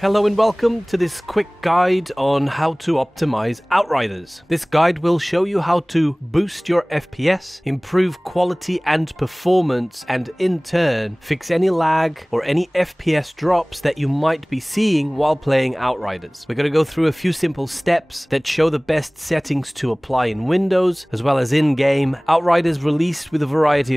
Hello and welcome to this quick guide on how to optimize Outriders. This guide will show you how to boost your FPS, improve quality and performance, and in turn fix any lag or any FPS drops that you might be seeing while playing Outriders. We're going to go through a few simple steps that show the best settings to apply in Windows as well as in-game. Outriders released with a variety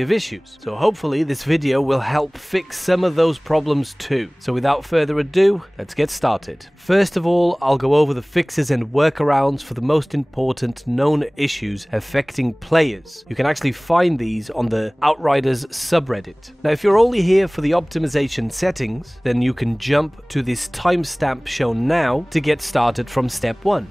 of issues, so hopefully this video will help fix some of those problems too. So without further ado, let's get started. First of all, I'll go over the fixes and workarounds for the most important known issues affecting players. You can actually find these on the Outriders subreddit. Now, if you're only here for the optimization settings, then you can jump to this timestamp shown now to get started from step one.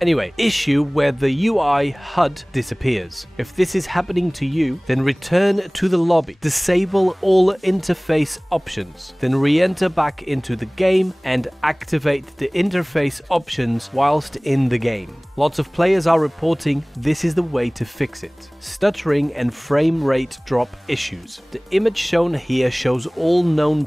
Anyway, issue where the UI HUD disappears. If this is happening to you, then return to the lobby, disable all interface options, then re-enter back into the game and activate activate the interface options whilst in the game. Lots of players are reporting this is the way to fix it. Stuttering and frame rate drop issues. The image shown here shows all known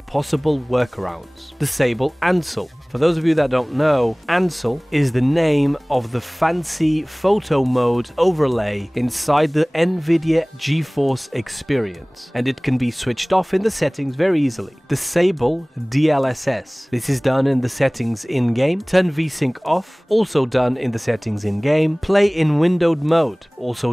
possible workarounds. Disable Ansel. For those of you that don't know, Ansel is the name of the fancy photo mode overlay inside the NVIDIA GeForce experience, and it can be switched off in the settings very easily. Disable DLSS. This is done in the settings in-game. Turn VSync off, also done in the settings in-game. Play in windowed mode, also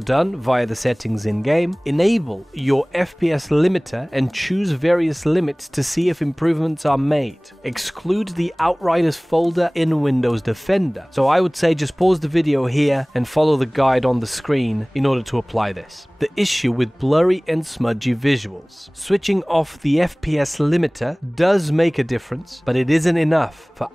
done via the settings in-game. Enable your FPS limiter and choose various limits to see if improvements are made. Exclude the Outriders folder in Windows Defender. So I would say just pause the video here and follow the guide on the screen in order to apply this. The issue with blurry and smudgy visuals. Switching off the FPS limiter does make a difference, but it isn't enough for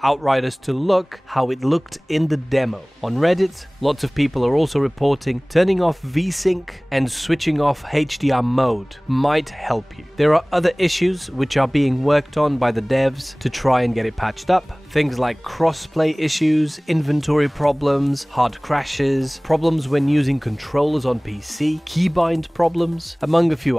Outriders to look how it looked in the demo. On Reddit, lots of people are also reporting turning off VSync and switching off HDR mode might help you. There are other issues which are being worked on by the devs to try and get it patched up. Things like crossplay issues, inventory problems, hard crashes, problems when using controllers on PC, keybind problems, among a few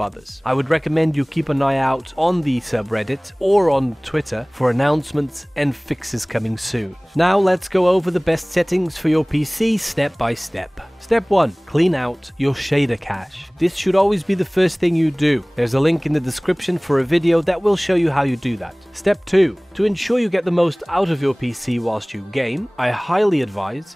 others. I would recommend you keep an eye out on the subreddit or on Twitter for announcements and fixes coming soon. Now let's go over the best settings for your PC step by step. Step 1. Clean out your shader cache. This should always be the first thing you do. There's a link in the description for a video that will show you how you do that. Step 2. To ensure you get the most out of your PC whilst you game, I highly advise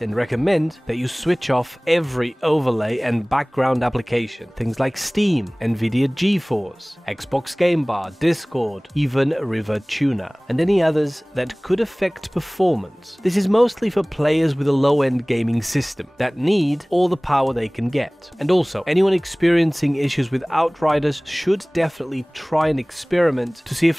and recommend that you switch off every overlay and background application. Things like Steam, Nvidia GeForce, Xbox Game Bar, Discord, even RivaTuner, and any others that could affect performance. This is mostly for players with a low-end gaming system that need all the power they can get. And also, anyone experiencing issues with Outriders should definitely try and experiment to see if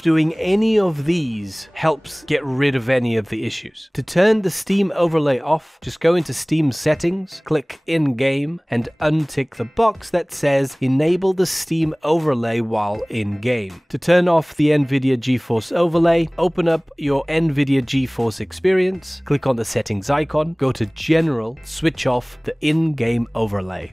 doing any of these helps get rid of any of the issues. To turn the Steam overlay off, just go into Steam settings, click in-game, and untick the box that says enable the Steam overlay while in-game. To turn off the NVIDIA GeForce overlay, open up your NVIDIA GeForce experience, click on the settings icon, go to general, switch off the in-game overlay.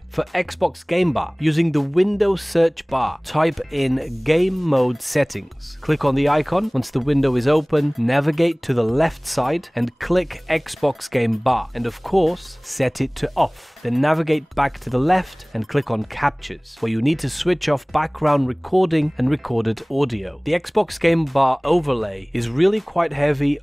For Xbox Game Bar, using the Windows search bar, type in game mode settings. Click on the icon. Once the window is open, navigate to the left side and click Xbox Game Bar. And of course, set it to off. Then navigate back to the left and click on captures, where you need to switch off background recording and recorded audio. The Xbox Game Bar overlay is really quite heavy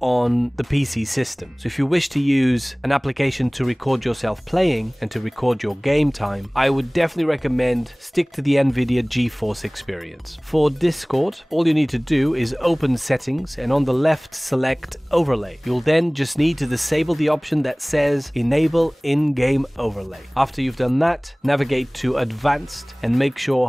on the PC system. So if you wish to use an application to record yourself playing and to record your game time, I would definitely recommend stick to the NVIDIA GeForce experience. For Discord, all you need to do is open settings and on the left select overlay. You'll then just need to disable the option that says enable in-game overlay. After you've done that, navigate to advanced and make sure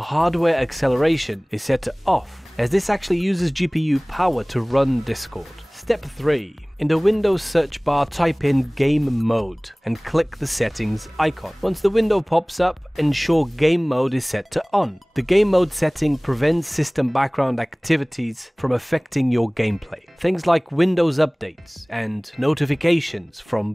hardware acceleration is set to off as this actually uses GPU power to run Discord. Step 3. In the Windows search bar, type in Game Mode and click the settings icon. Once the window pops up, ensure Game Mode is set to on. The Game Mode setting prevents system background activities from affecting your gameplay. Things like Windows updates and notifications from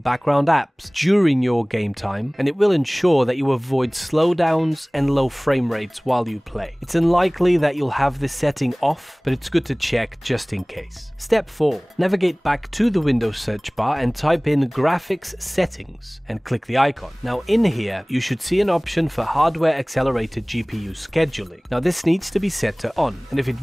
background apps during your game time, and it will ensure that you avoid slowdowns and low frame rates while you play. It's unlikely that you'll have this setting off, but it's good to check just in case. Step 4. Navigate back to the the Windows search bar and type in graphics settings and click the icon. Now in here, you should see an option for hardware accelerated GPU scheduling. Now this needs to be set to on, and if it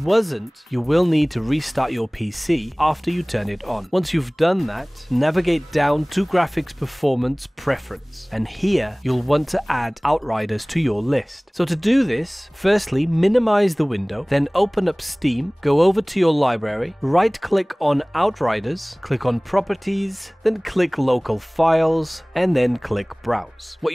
wasn't, you will need to restart your PC after you turn it on. Once you've done that, navigate down to graphics performance preference, and here you'll want to add Outriders to your list. So to do this, firstly minimize the window, then open up Steam, go over to your library, right click on Outriders, click on Properties, then click Local Files, and then click Browse. What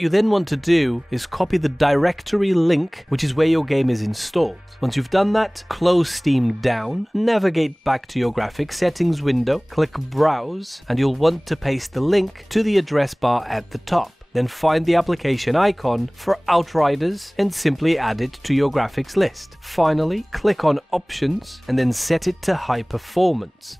you then want to do is copy the directory link, which is where your game is installed. Once you've done that, close Steam down, navigate back to your graphics settings window, click Browse, and you'll want to paste the link to the address bar at the top. Then find the application icon for Outriders and simply add it to your graphics list. Finally, click on Options and then set it to High Performance.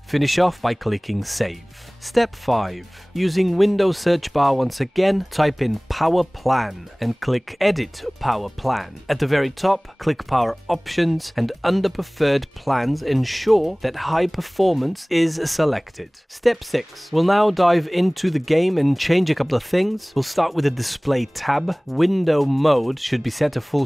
Finish off by clicking Save. Step 5. Using Windows search bar once again, type in Power Plan and click Edit Power Plan. At the very top, click Power Options and under Preferred Plans ensure that High Performance is selected. Step 6. We'll now dive into the game and change a couple of things. We'll start with the Display tab. Window mode should be set to full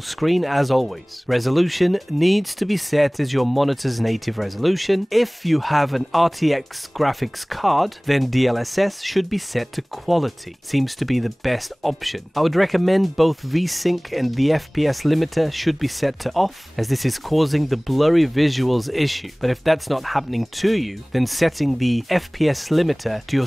screen as always. Resolution needs to be set as your monitor's native resolution. If you have an RTX graphics card, then DLSS should be set to quality. Seems to be the best option. I would recommend both VSync and the FPS limiter should be set to off as this is causing the blurry visuals issue. But if that's not happening to you, then setting the FPS limiter to your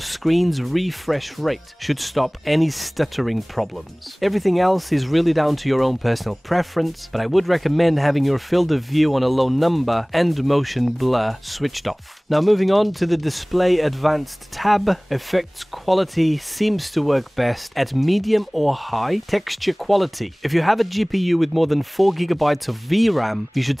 screen's refresh rate should stop any stuttering problems. Everything else is really down to your own personal preference, but I would recommend having your field of view on a low number and motion blur switched off. Now moving on to the display advanced tab, effects quality seems to work best at medium or high. Texture quality. If you have a GPU with more than 4GB of VRAM, you should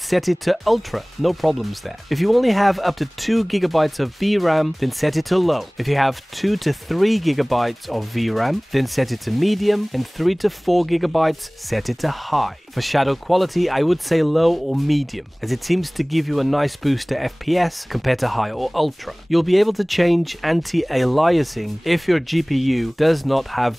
set it to ultra, no problems there. If you only have up to 2GB of VRAM, then set it to low. If you have 2 to 3GB of VRAM, then set it to medium, and 3 to 4GB, set it to high. For shadow quality, I would say low or medium, as it seems to give you a nice boost to FPS compared to high or ultra. You'll be able to change anti-aliasing if your GPU does not have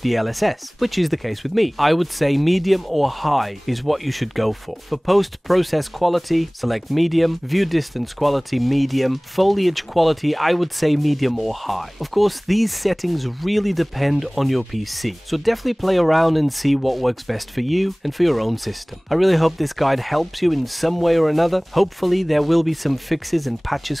DLSS, which is the case with me. I would say medium or high is what you should go for. For post-process quality, select medium, view distance quality medium, foliage quality I would say medium or high. Of course, these settings really depend on your PC, so definitely play around and see what works best for you and for your own system. I really hope this guide helps you in some way or another. Hopefully there will be some fixes and patches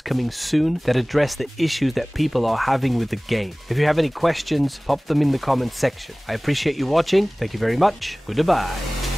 coming soon that address the issues that people are having with the game. If you have any questions, pop them in the comments section. I appreciate you watching. Thank you very much. Goodbye.